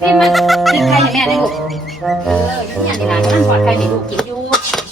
พี่มากินไข่ให้แม่ได้ลูกเออยู่เนี่ยนี่ล่ะนั่งกอดไข่ให้ลูกกินอยู่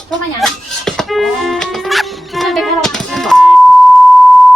โทรมาหยังนั่นไปแค่ระวังนั่นบอก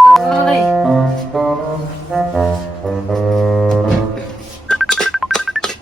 เอ้ย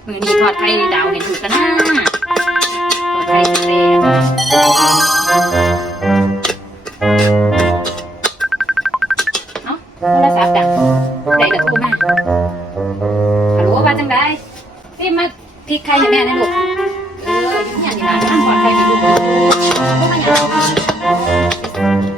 มือนี้ทอดไข่ดาวให้ถูกกันนะทอดไข่เต็มเอ้าโทรศัพท์ดังได้แต่โทรมาฮัลโหลว่าจังได พี่มาพริกไข่ให้แม่ได้ลูก เอออยู่เนี่ยนี่ล่ะนั่งกอดไข่ให้ลูกอยู่โทรมาหยัง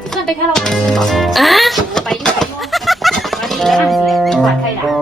ที่ส่วนไปแค่เระวังนั่นบอกอะไปอยู่ไปอยู่มาดีแล้วเลยกวาดไข่ดาว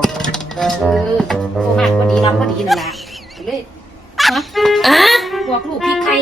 เออโทรมาพอดีรับพอดีนั่นแหละเลยฮะอะพวกลูกพริกไข่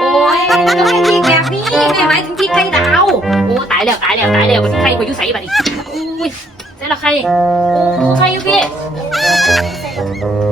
โอ้ยก็ให้พริกแบบนี้แม่หมายถึงพริกไข่ดาวโอ้ตายแล้วตายแล้วตายแล้วพริกไข่ไปอยู่ใส่บัดนี้อุ้ยใส่ละไข่โอ้ไข่อยู่พี่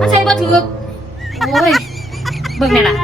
มันใส่บ่ ถือโอ้ยเบิ่งแม่ล่ะ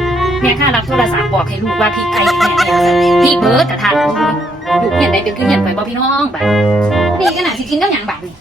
แม่ข้ารับโทรศัพท์บอกให้ลูกว่าพริกไข่แม่เนี่ยพริกเบิร์ดกระทะลูกเห็นได้เป็นคือเห็นไปบ่พี่น้องบัดนี่ก็น่าสิกินกับหยังบัดนี่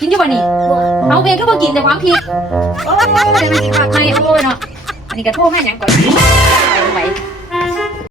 กินอยู่บ่นี่เอาเวก็บ่กินแต่ความพริกโอ้ยเดี๋ยวมันสิขาดไข่โอ้ยเนาะอันนี้ก็โทรให้หยังก่อนไปไหว